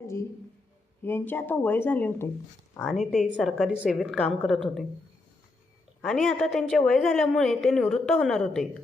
जी यांचे आता वय झाले होते आणि ते सरकारी सेवेत काम करत होते. आणि आता त्यांचे वय झाल्यामुळे ते निवृत्त होणार होते.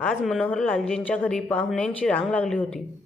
आज मनोहर लालजींच्या घरी पाहुण्यांची रांग लागली होती.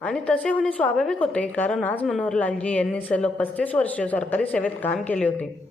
आणि तसे होणे स्वाभाविक होते कारण आज मनोहर लालजी यांनी सलग पस्तीस वर्ष सरकारी सेवेत काम केले होते.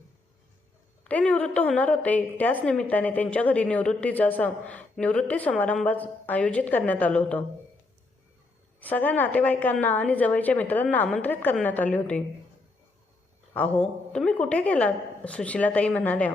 ते निवृत्त होणार होते. त्याच निमित्ताने त्यांच्या घरी निवृत्तीचा स निवृत्ती समारंभ आयोजित करण्यात आलं होतं. सगळ्या नातेवाईकांना आणि जवळच्या मित्रांना आमंत्रित करण्यात आले होते. अहो तुम्ही कुठे गेलात? सुशिलाताई म्हणाल्या.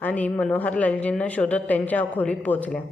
आणि मनोहर लालजींना शोधत त्यांच्या खोलीत पोचल्या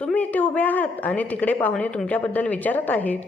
तुम्ही इथे उभे आहात आणि तिकडे पाहुणे तुमच्याबद्दल विचारत आहेत.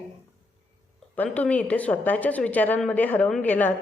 पण तुम्ही इथे स्वतःच्याच विचारांमध्ये हरवून गेलात.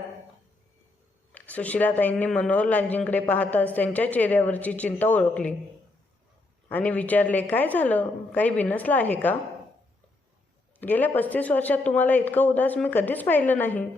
सुशिलाताईंनी मनोहर लालजींकडे पाहताच त्यांच्या चेहऱ्यावरची चिंता ओळखली. आणि विचारले काय झालं? काही बिनसलं आहे का? गेल्या पस्तीस वर्षात तुम्हाला इतकं उदास मी कधीच पाहिलं नाही.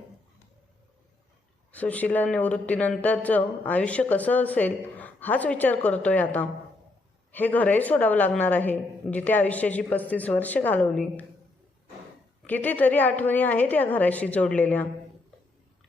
सुशीला निवृत्तीनंतरचं आयुष्य कसं असेल हाच विचार करतोय आता. हे घरही सोडावं लागणार आहे जिथे आयुष्याची पस्तीस वर्ष घालवली. कितीतरी आठवणी आहेत या घराशी जोडलेल्या.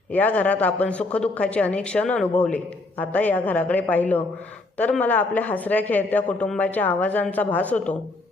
या घरात आपण सुखदुःखाचे अनेक क्षण अनुभवले. आता या घराकडे पाहिलं तर मला आपल्या हसऱ्या खेळत्या कुटुंबाच्या आवाजांचा भास होतो.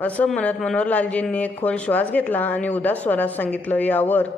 असं म्हणत मनोहरलालजींनी एक खोल श्वास घेतला आणि उदास स्वरात सांगितलं यावर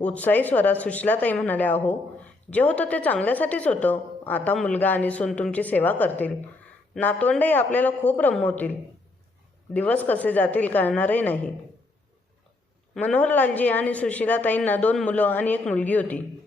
उत्साही स्वरात सुशीलाताई म्हणाल्या अहो जे होतं ते चांगल्यासाठीच होतं. आता मुलगा आणि सून तुमची सेवा करतील. नातवंडही आपल्याला खूप रमवतील. दिवस कसे जातील कळणारही नाही. मनोहरलालजी आणि सुशीलाताईंना दोन मुलं आणि एक मुलगी होती.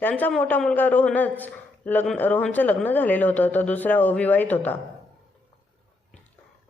त्यांचा मोठा मुलगा रोहनच लग्न रोहनचं लग्न झालेलं होतं तर दुसरा अविवाहित होता.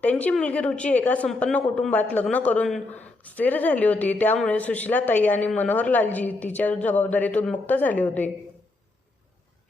त्यांची मुलगी रुची एका संपन्न कुटुंबात लग्न करून स्थिर झाली होती. त्यामुळे सुशीलाताई आणि मनोहरलालजी तिच्या जबाबदारीतून मुक्त झाले होते.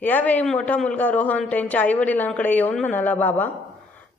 यावेळी मोठा मुलगा रोहन त्यांच्या आईवडिलांकडे येऊन म्हणाला बाबा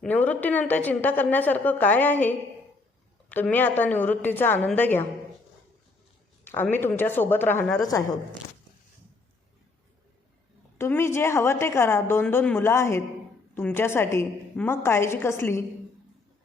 निवृत्तीनंतर चिंता करण्यासारखं काय आहे? तुम्ही आता निवृत्तीचा आनंद घ्या. आम्ही तुमच्यासोबत राहणारच आहोत. तुम्ही जे हवं ते करा. दोन दोन मुलं आहेत. तुमच्यासाठी मग काळजी कसली?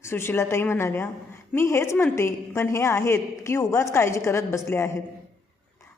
सुशिलाताई म्हणाल्या मी हेच म्हणते पण हे आहेत की उगाच काळजी करत बसले आहेत.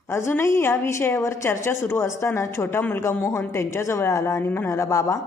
अजूनही या विषयावर चर्चा सुरू असताना छोटा मुलगा मोहन त्यांच्याजवळ आला आणि म्हणाला बाबा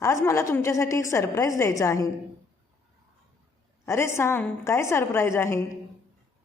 आज मला तुमच्यासाठी एक सरप्राईज द्यायचा आहे. अरे सांग काय सरप्राईज आहे?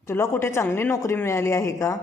तुला कुठे चांगली नोकरी मिळाली आहे का?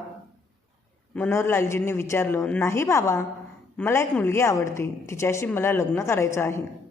मनोहर लालजींनी विचारलं नाही बाबा मला एक मुलगी आवडते तिच्याशी मला लग्न करायचं आहे.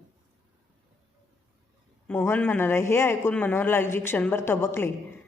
मोहन म्हणाला हे ऐकून मनोहरलालजी क्षणभर तबकले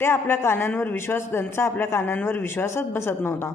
ते आपल्या कानांवर विश्वास त्यांचा आपल्या कानांवर विश्वासच बसत नव्हता.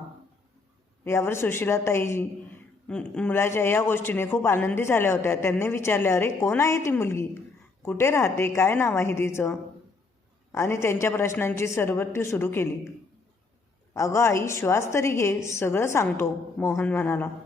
यावर सुशिलाताईजी मुलाच्या या गोष्टीने खूप आनंदी झाल्या होत्या. त्यांनी विचारले अरे कोण आहे ती मुलगी? कुठे राहते? काय नाव आहे तिचं? आणि त्यांच्या प्रश्नांची सरबत्ती सुरू केली. अगं आई श्वास तरी घे सगळं सांगतो मोहन म्हणाला.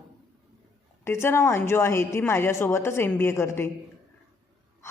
तिचं नाव अंजू आहे. ती माझ्यासोबतच एम बी ए करते.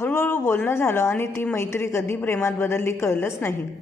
हळूहळू बोलणं झालं आणि ती मैत्री कधी प्रेमात बदलली कळलंच नाही.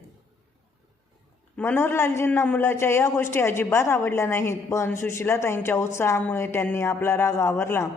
मनोहरलालजींना मुलाच्या या गोष्टी अजिबात आवडल्या नाहीत पण सुशिलाताईंच्या उत्साहामुळे त्यांनी आपला राग आवरला.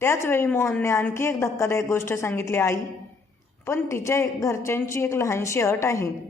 त्याचवेळी मोहनने आणखी एक धक्कादायक गोष्ट सांगितली आई पण तिच्या एक घरच्यांची एक लहानशी अट आहे.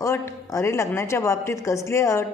अट? अरे लग्नाच्या बाबतीत कसली अट?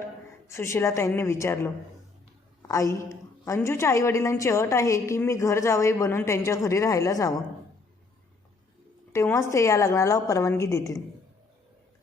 सुशिलाताईंनी विचारलं. आई अंजूच्या आईवडिलांची अट आहे की मी घर जावई बनून त्यांच्या घरी राहायला जावं. तेव्हाच ते या लग्नाला परवानगी देतील.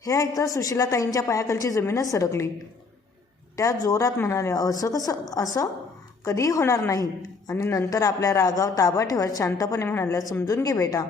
हे ऐकता सुशिलाताईंच्या पायाखालची जमीनच सरकली. त्या जोरात म्हणाल्या असं कसं? असं? कधीही होणार नाही. आणि नंतर आपल्या रागाव ताबा ठेवत शांतपणे म्हणाल्या समजून घे बेटा.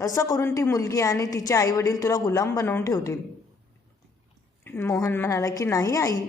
असं करून ती मुलगी आणि तिचे आईवडील तुला गुलाम बनवून ठेवतील. मोहन म्हणाला की नाही आई?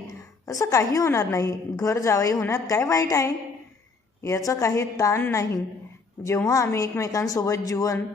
असं काही होणार नाही. घर जावई होण्यात काय वाईट आहे? याचं काही ताण नाही. जेव्हा आम्ही एकमेकांसोबत जीवन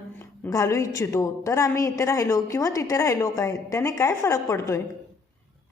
घालू इच्छितो तर आम्ही इथे राहिलो किंवा तिथे राहिलो काय? त्याने काय फरक पडतोय?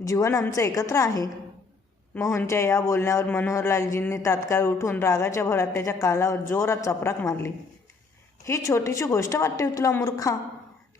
जीवन आमचं एकत्र आहे. मोहनच्या या बोलण्यावर मनोहरलालजींनी तात्काळ उठून रागाच्या भरात त्याच्या कालावर जोरात चपराक मारली. ही छोटीशी गोष्ट वाटते तुला मूर्खा?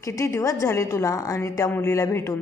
किती दिवस झाले तुला आणि त्या मुलीला भेटून?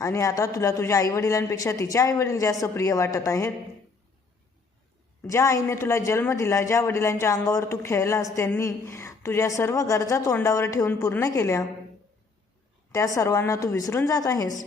आणि आता तुला तुझ्या आईवडिलांपेक्षा तिचे आईवडील जास्त प्रिय वाटत आहेत. ज्या आईने तुला जन्म दिला ज्या वडिलांच्या अंगावर तू खेळलास त्यांनी तुझ्या सर्व गरजा तोंडावर ठेवून पूर्ण केल्या. त्या सर्वांना तू विसरून जात आहेस.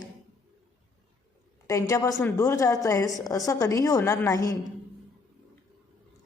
त्यांच्यापासून दूर जात आहेस असं कधीही होणार नाही.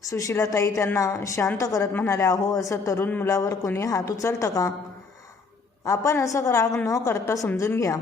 सुशीलाताई त्यांना शांत करत म्हणाल्या अहो असं तरुण मुलावर कोणी हात उचलतं का? आपण असं राग न करता समजून घ्या.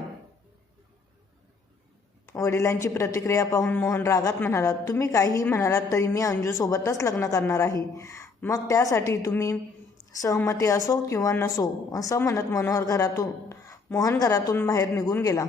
वडिलांची प्रतिक्रिया पाहून मोहन रागात म्हणाला तुम्ही काहीही म्हणालात तरी मी अंजूसोबतच लग्न करणार आहे. मग त्यासाठी तुम्ही सहमती असो किंवा नसो असं म्हणत मनोहर घरातून मोहन घरातून बाहेर निघून गेला.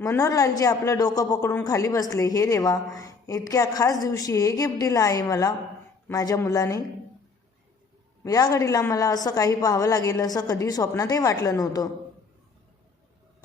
मनोहरलालजी आपलं डोकं पकडून खाली बसले हे देवा इतक्या खास दिवशी हे गिफ्ट दिलं आहे मला माझ्या मुलाने? या घडीला मला असं काही पाहावं लागेल असं कधी स्वप्नातही वाटलं नव्हतं.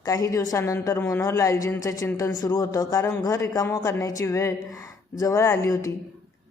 काही दिवसानंतर मनोहरलालजींचं चिंतन सुरू होतं कारण घर रिकामं करण्याची वेळ जवळ आली होती.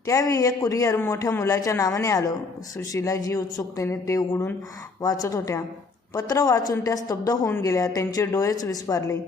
त्यावेळी एक कुरिअर मोठ्या मुलाच्या नावाने आलं. सुशीलाजी उत्सुकतेने ते उघडून वाचत होत्या. पत्र वाचून त्या स्तब्ध होऊन गेल्या. त्यांचे डोळेच विस्पारले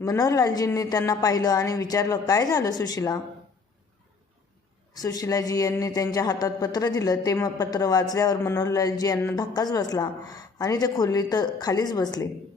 मनोहरलालजींनी त्यांना पाहिलं आणि विचारलं काय झालं सुशीला? सुशीलाजी यांनी त्यांच्या हातात पत्र दिलं. ते मग पत्र वाचल्यावर मनोहरलालजी यांना धक्काच बसला आणि ते खोलीत खालीच बसले.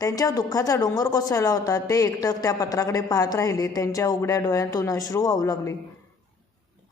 त्यांच्या दुःखाचा डोंगर कोसळला होता. ते एकटक त्या पत्राकडे पाहत राहिले. त्यांच्या उघड्या डोळ्यांतून अश्रू वाहू लागले.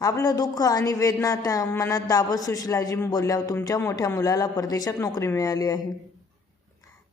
आपलं दुःख आणि वेदना त्या मनात दाबत सुशिलाजी बोलल्यावर तुमच्या मोठ्या मुलाला परदेशात नोकरी मिळाली आहे.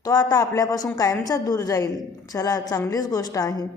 तो आता आपल्यापासून कायमचा दूर जाईल. चला चांगलीच गोष्ट आहे.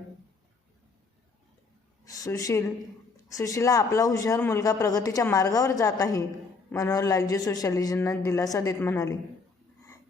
सुशील सुशीला आपला हुशार मुलगा प्रगतीच्या मार्गावर जात आहे मनोहरलालजी सुशालीजींना दिलासा देत म्हणाले.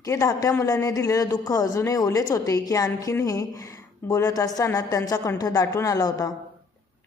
की धाकट्या मुलाने दिलेलं दुःख अजूनही ओलेच होते की आणखीन हे बोलत असताना त्यांचा कंठ दाटून आला होता.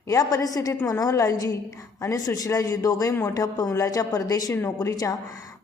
या परिस्थितीत मनोहरलालजी आणि सुशीलाजी दोघंही मोठ्या मुलाच्या परदेशी नोकरीच्या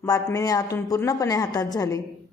बातमीने आतून पूर्णपणे हातात झाले.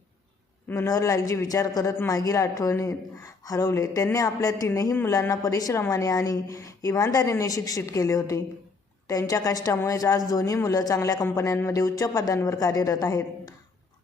मनोहरलालजी विचार करत मागील आठवणीत हरवले. त्यांनी आपल्या तीनही मुलांना परिश्रमाने आणि इमानदारीने शिक्षित केले होते. त्यांच्या कष्टामुळेच आज दोन्ही मुलं चांगल्या कंपन्यांमध्ये उच्च पदांवर कार्यरत आहेत.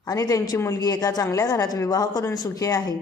आणि त्यांची मुलगी एका चांगल्या घरात विवाह करून सुखी आहे.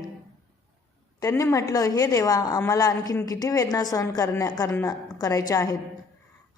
त्यांनी म्हटलं हे देवा आम्हाला आणखीन किती वेदना सहन करण्या करण्या करायच्या आहेत.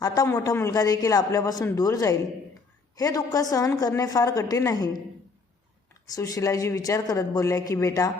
आता मोठा मुलगा देखील आपल्यापासून दूर जाईल. हे दुःख सहन करणे फार कठीण आहे. सुशिलाजी विचार करत बोलल्या की बेटा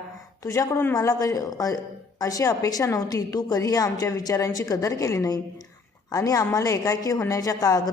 तुझ्याकडून मला क अशी अपेक्षा नव्हती. तू कधीही आमच्या विचारांची कदर केली नाही. आणि आम्हाला एकाकी होण्याच्या काग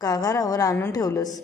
कागारावर आणून ठेवलंस.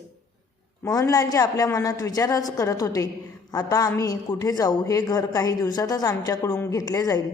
मोहनलालजी आपल्या मनात विचारच करत होते आता आम्ही कुठे जाऊ? हे घर काही दिवसातच आमच्याकडून घेतले जाईल.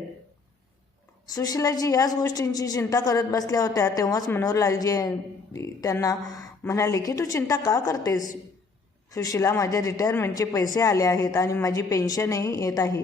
सुशिलाजी याच गोष्टींची चिंता करत बसल्या होत्या. तेव्हाच मनोहरलालजी त्यांना म्हणाले की तू चिंता का करतेस? सुशीला माझ्या रिटायरमेंटचे पैसे आले आहेत आणि माझी पेन्शनही येत आहे.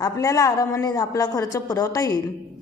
आपल्याला आरामाने आपला खर्च पुरवता येईल.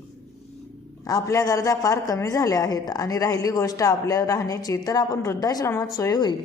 आपल्या गरजा फार कमी झाल्या आहेत आणि राहिली गोष्ट आपल्या राहण्याची तर आपण वृद्धाश्रमात सोय होईल.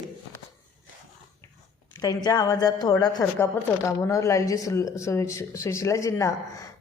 त्यांच्या आवाजात थोडा थरकापच होता. मनोहरलालजी सुल सु सुशिलाजींना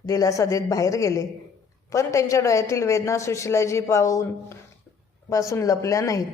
दिलासा देत बाहेर गेले. पण त्यांच्या डोळ्यातील वेदना सुशिलाजी पाहून पासून लपल्या नाहीत.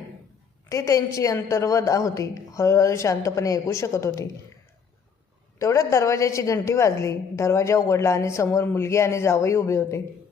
ती त्यांची अंतर्वद होती. हळूहळू शांतपणे ऐकू शकत होती. तेवढ्यात दरवाजाची घंटी वाजली. दरवाजा उघडला आणि समोर मुलगी आणि जावई उभे होते.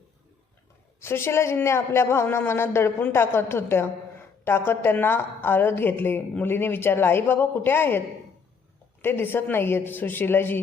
सुशिलाजींनी आपल्या भावना मनात दडपून टाकत होत्या. टाकत त्यांना आळत घेतले. मुलीने विचारलं आई बाबा कुठे आहेत? ते दिसत नाही आहेत सुशीलाजी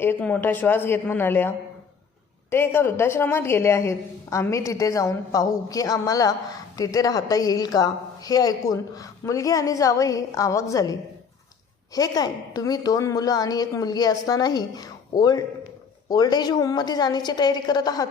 एक मोठा श्वास घेत म्हणाल्या ते एका वृद्धाश्रमात गेले आहेत. आम्ही तिथे जाऊन पाहू की आम्हाला तिथे राहता येईल का हे ऐकून मुलगी आणि जावई आवाक झाली. हे काय? तुम्ही दोन मुलं आणि एक मुलगी असतानाही ओल्ड ओल्ड एज होममध्ये जाण्याची तयारी करत आहात?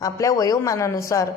आपल्या वयोमानानुसार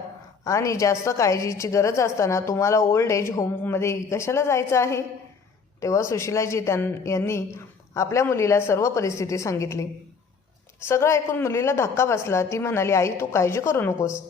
आणि जास्त काळजीची गरज असताना तुम्हाला ओल्ड एज होममध्ये कशाला जायचं आहे? तेव्हा सुशिलाजी त्यां यांनी आपल्या मुलीला सर्व परिस्थिती सांगितली. सगळं ऐकून मुलीला धक्का बसला. ती म्हणाली आई तू काळजी करू नकोस.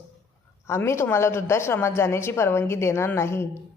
आम्ही तुम्हाला वृद्धाश्रमात जाण्याची परवानगी देणार नाही.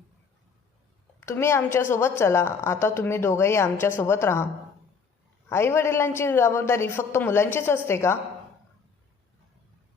तुम्ही आमच्यासोबत चला. आता तुम्ही दोघंही आमच्यासोबत राहा. आईवडिलांची जबाबदारी फक्त मुलांचीच असते का?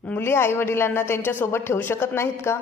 मुली आईवडिलांना त्यांच्यासोबत ठेवू शकत नाहीत का?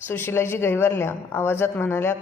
सुशिलाजी गैवरल्या आवाजात म्हणाल्या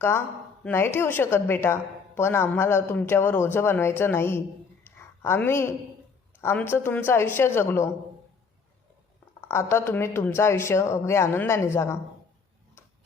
का? नाही ठेवू शकत बेटा. पण आम्हाला तुमच्यावर ओझं बनवायचं नाही. आम्ही आमचं तुमचं आयुष्य जगलो. आता तुम्ही तुमचं आयुष्य अगदी आनंदाने जागा.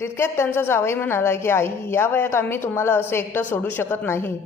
तितक्यात त्यांचा जावई म्हणाला की आई या वयात आम्ही तुम्हाला असं एकटं सोडू शकत नाही.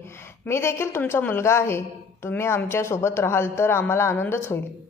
मी देखील तुमचा मुलगा आहे. तुम्ही आमच्यासोबत राहाल तर आम्हाला आनंदच होईल.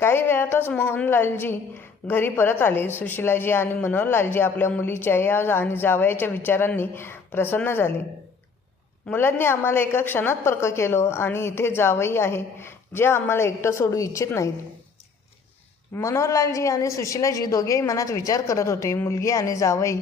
काही वेळातच मोहनलालजी घरी परत आले. सुशिलाजी आणि मनोहरलालजी आपल्या मुलीच्या या आणि जावयाच्या विचारांनी प्रसन्न झाले. मुलांनी आम्हाला एका क्षणात पर्क केलं आणि इथे जावई आहे जे आम्हाला एकटं सोडू इच्छित नाहीत. मनोहरलालजी आणि सुशिलाजी दोघेही मनात विचार करत होते. मुलगी आणि जावई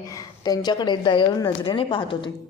त्यांच्याकडे दयाळू नजरेने पाहत होते.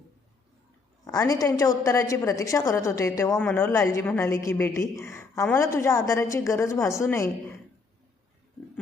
आणि त्यांच्या उत्तराची प्रतीक्षा करत होते. तेव्हा मनोहरलालजी म्हणाले की बेटी आम्हाला तुझ्या आधाराची गरज भासू नये.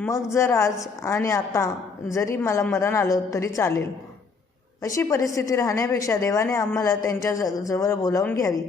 मग जर आज आणि आता जरी मला मरण आलं तरी चालेल. अशी परिस्थिती राहण्यापेक्षा देवाने आम्हाला त्यांच्या ज जवळ बोलावून घ्यावी.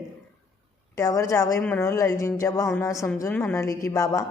त्यावर जावई मनोहरलालजींच्या भावना समजून म्हणाले की बाबा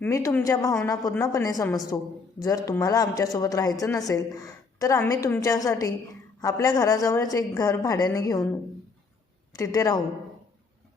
मी तुमच्या भावना पूर्णपणे समजतो. जर तुम्हाला आमच्यासोबत राहायचं नसेल तर आम्ही तुमच्यासाठी आपल्या घराजवळच एक घर भाड्याने घेऊन तिथे राहू.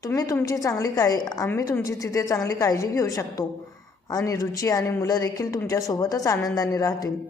तुम्ही तुमची चांगली काय आम्ही तुमची तिथे चांगली काळजी घेऊ शकतो. आणि रुची आणि मुलं देखील तुमच्यासोबतच आनंदाने राहतील.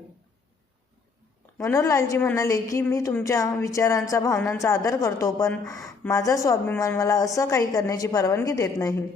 मनोहरलालजी म्हणाले की मी तुमच्या विचारांचा भावनांचा आदर करतो पण माझा स्वाभिमान मला असं काही करण्याची परवानगी देत नाही.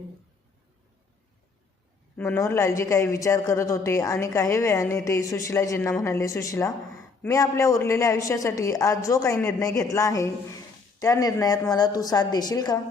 मनोहरलालजी काही विचार करत होते आणि काही वेळाने ते सुशिलाजींना म्हणाले सुशिला मी आपल्या उरलेल्या आयुष्यासाठी आज जो काही निर्णय घेतला आहे त्या निर्णयात मला तू साथ देशील का?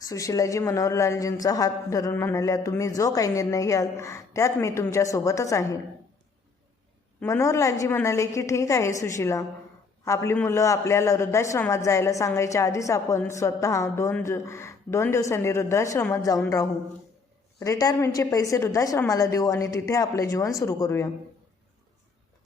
सुशिलाजी मनोहरलालजींचा हात धरून म्हणाल्या तुम्ही जो काही निर्णय घ्याल त्यात मी तुमच्यासोबतच आहे. मनोहरलालजी म्हणाले की ठीक आहे सुशिला. आपली मुलं आपल्याला वृद्धाश्रमात जायला सांगायच्या आधीच आपण स्वतः दोन ज दोन दिवसांनी वृद्धाश्रमात जाऊन राहू. रिटायरमेंटचे पैसे वृद्धाश्रमाला देऊ आणि तिथे आपलं जीवन सुरू करूया.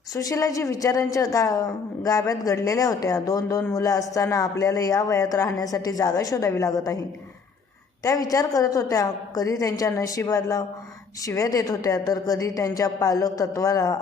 सुशिलाजी विचारांच्या गा गाव्यात घडलेल्या होत्या. दोन दोन मुलं असताना आपल्याला या वयात राहण्यासाठी जागा शोधावी लागत आहे. त्या विचार करत होत्या. कधी त्यांच्या नशिबाला शिव्या देत होत्या तर कधी त्यांच्या पालक तत्वाला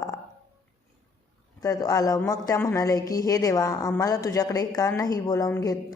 तत्व आलं. मग त्या म्हणाल्या की हे देवा आम्हाला तुझ्याकडे का नाही बोलावून घेत?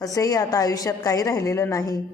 असेही आता आयुष्यात काही राहिलेलं नाही.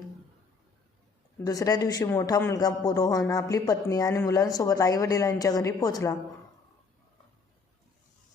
दुसऱ्या दिवशी मोठा मुलगा रोहन आपली पत्नी आणि मुलांसोबत आईवडिलांच्या घरी पोचला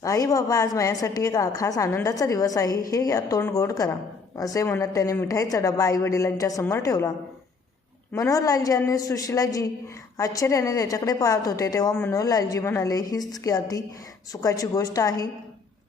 आई बाबा आज माझ्यासाठी एक खास आनंदाचा दिवस आहे. हे या तोंड गोड करा. असे म्हणत त्याने मिठाईचा डबा आईवडिलांच्या समोर ठेवला. मनोहरलालजी आणि सुशीलाजी आश्चर्याने त्याच्याकडे पाहत होते तेव्हा मनोहरलालजी म्हणाले हीच की अति सुखाची गोष्ट आहे.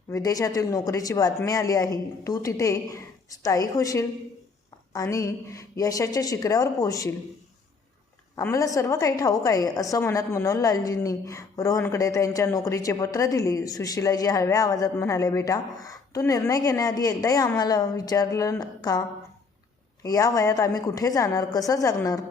विदेशातील नोकरीची बातमी आली आहे. तू तिथे स्थायिक होशील आणि यशाच्या शिखरावर पोहोचशील. आम्हाला सर्व काही ठाऊक आहे असं म्हणत मनोहरलालजींनी रोहनकडे त्यांच्या नोकरीचे पत्र दिले. सुशीलाजी हळव्या आवाजात म्हणाले बेटा तू निर्णय घेण्याआधी एकदाही आम्हाला विचारलं का? या वयात आम्ही कुठे जाणार? कसं जगणार?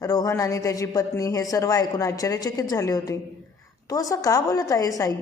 रोहन आणि त्याची पत्नी हे सर्व ऐकून आश्चर्यचकित झाले होते. तू असं का बोलत आहेस आई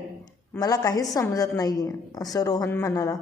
मला काहीच समजत नाही आहे असं रोहन म्हणाला.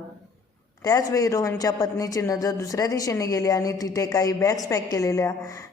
त्याचवेळी रोहनच्या पत्नीची नजर दुसऱ्या दिशेने गेली आणि तिथे काही बॅग्स पॅक केलेल्या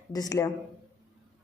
दिसल्या.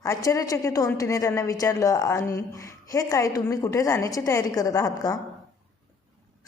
आश्चर्यचकित होऊन तिने त्यांना विचारलं आणि हे काय तुम्ही कुठे जाण्याची तयारी करत आहात का?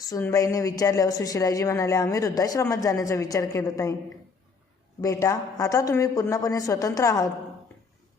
सुनबाईने विचारल्यावर सुशिलाजी म्हणाले आम्ही वृद्धाश्रमात जाण्याचा विचार करत नाही. बेटा आता तुम्ही पूर्णपणे स्वतंत्र आहात.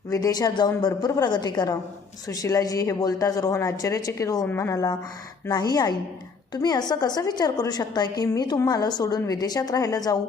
विदेशात जाऊन भरपूर प्रगती करा. सुशिलाजी हे बोलताच रोहन आश्चर्यचकित होऊन म्हणाला नाही आई तुम्ही असं कसं विचार करू शकता की मी तुम्हाला सोडून विदेशात राहायला जाऊ?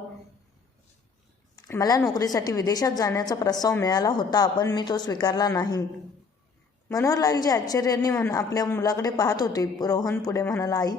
मला नोकरीसाठी विदेशात जाण्याचा प्रस्ताव मिळाला होता पण मी तो स्वीकारला नाही. मनोहरलालजी आश्चर्याने म्हण आपल्या मुलाकडे पाहत होते. रोहन पुढे म्हणाला आई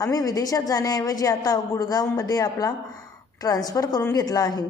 आम्ही विदेशात जाण्याऐवजी आता गुडगावमध्ये आपला ट्रान्सफर करून घेतला आहे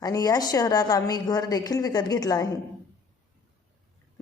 आणि याच शहरात आम्ही घर देखील विकत घेतलं आहे.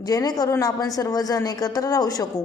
जेणेकरून आपण सर्वजण एकत्र राहू शकू.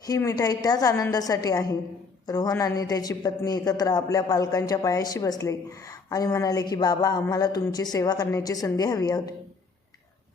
ही मिठाई त्याच आनंदासाठी आहे. रोहन आणि त्याची पत्नी एकत्र आपल्या पालकांच्या पायाशी बसले. आणि म्हणाले की बाबा आम्हाला तुमची सेवा करण्याची संधी हवी होती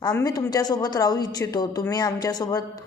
आम्ही तुमच्यासोबत राहू इच्छितो. तुम्ही आमच्यासोबत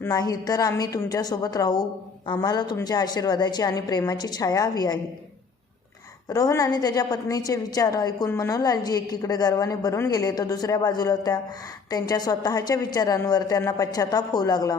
नाही तर आम्ही तुमच्यासोबत राहू. आम्हाला तुमच्या आशीर्वादाची आणि प्रेमाची छाया हवी आहे. रोहन आणि त्याच्या पत्नीचे विचार ऐकून मनोहरलालजी एकीकडे गर्वाने भरून गेले. तर दुसऱ्या बाजूला त्या त्यांच्या स्वतःच्या विचारांवर त्यांना पश्चाताप होऊ लागला.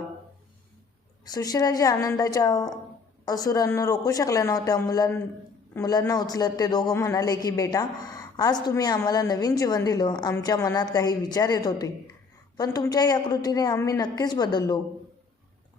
सुशिलाजी आनंदाच्या असुरांना रोखू शकल्या नव्हत्या. मुलां मुलांना उचलत ते दोघं म्हणाले की बेटा आज तुम्ही आम्हाला नवीन जीवन दिलं. आमच्या मनात काही विचार येत होते. पण तुमच्या या कृतीने आम्ही नक्कीच बदललो.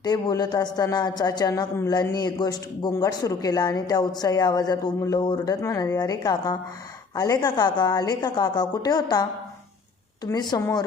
ते बोलत असतानाच अचानक मुलांनी एक गोष्ट गोंगाट सुरू केला आणि त्या उत्साही आवाजात मुलं ओरडत म्हणाले अरे काका आले का काका आले का काका कुठे होता? तुम्ही समोर.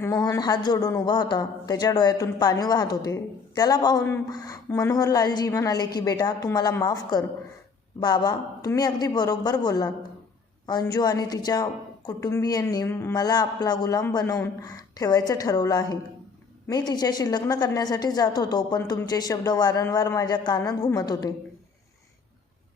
मोहन हात जोडून उभा होता. त्याच्या डोळ्यातून पाणी वाहत होते. त्याला पाहून मनोहरलालजी म्हणाले की बेटा तुम्हाला माफ कर. बाबा तुम्ही अगदी बरोबर बोललात. अंजू आणि तिच्या कुटुंबियांनी मला आपला गुलाम बनवून ठेवायचं ठरवलं आहे. मी तिच्याशी लग्न करण्यासाठी जात होतो पण तुमचे शब्द वारंवार माझ्या कानात घुमत होते.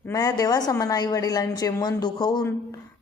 माझ्या देवासमान आईवडिलांचे मन दुखवून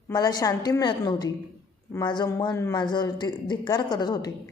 मला शांती मिळत नव्हती. माझं मन माझं धिक्कार करत होते.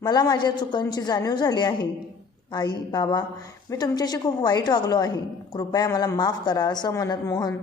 मला माझ्या चुकांची जाणीव झाली आहे. आई बाबा मी तुमच्याशी खूप वाईट वागलो आहे. कृपया मला माफ करा असं म्हणत मोहन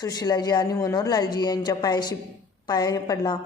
सुशिलाजी आणि मनोहरलालजी यांच्या पायाशी पायाने पडला.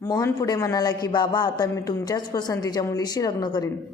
मोहन पुढे म्हणाला की बाबा आता मी तुमच्याच पसंतीच्या मुलीशी लग्न करीन.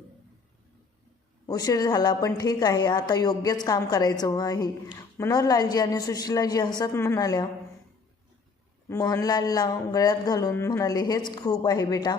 उशीर झाला पण ठीक आहे आता योग्यच काम करायचं आहे. मनोहरलालजी आणि सुशिलाजी हसत म्हणाल्या. मोहनलालला गळ्यात घालून म्हणाले हेच खूप आहे बेटा.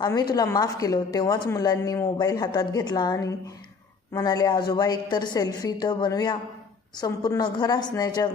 आम्ही तुला माफ केलं. तेव्हाच मुलांनी मोबाईल हातात घेतला आणि म्हणाले आजोबा एकतर सेल्फी तर बनवूया. संपूर्ण घर हसण्याच्या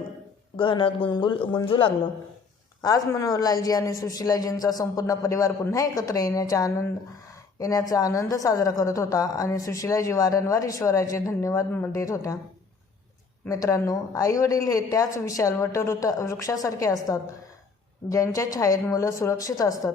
गहनात गुंगुल गुंजू लागलं. आज मनोहरलालजी आणि सुशीलाजींचा संपूर्ण परिवार पुन्हा एकत्र येण्याचा आनंद येण्याचा आनंद साजरा करत होता आणि सुशीलाजी वारंवार ईश्वराचे धन्यवाद देत होत्या. मित्रांनो आईवडील हे त्याच विशाल वटवृता वृक्षासारखे असतात ज्यांच्या छायेत मुलं सुरक्षित असतात.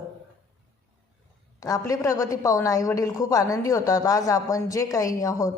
आपली प्रगती पाहून आईवडील खूप आनंदी होतात. आज आपण जे काही आहोत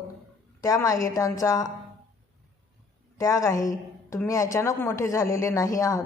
त्यामागे त्यांचा त्याग आहे. तुम्ही अचानक मोठे झालेले नाही आहात.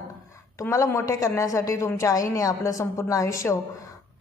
तुम्हाला मोठे करण्यासाठी तुमच्या आईने आपलं संपूर्ण आयुष्य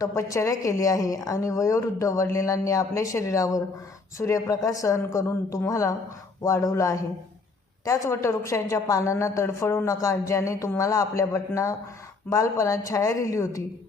तपश्चर्या केली आहे आणि वयोवृद्ध वडिलांनी आपल्या शरीरावर सूर्यप्रकाश सहन करून तुम्हाला वाढवलं आहे. त्याच वटवृक्षांच्या पानांना तडफडू नका ज्याने तुम्हाला आपल्या बटना बालपणात छाया दिली होती.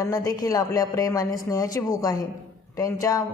त्यांना देखील आपल्या प्रेम आणि स्नेहाची भूक आहे. त्यांच्या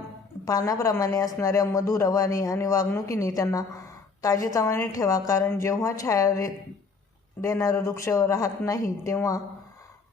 पानाप्रमाणे असणाऱ्या मधुर रवानी आणि वागणुकीने त्यांना ताजेतवाने ठेवा. कारण जेव्हा छाया रे देणारं वृक्ष राहत नाही तेव्हा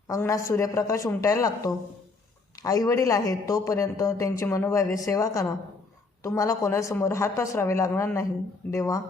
अंगणात सूर्यप्रकाश उमटायला लागतो. आईवडील आहेत तोपर्यंत त्यांची मनोभावे सेवा करा. तुम्हाला कोणासमोर हात पसरावे लागणार नाही. देवा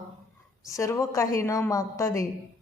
सर्व काही न मागता दे.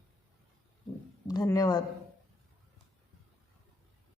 धन्यवाद.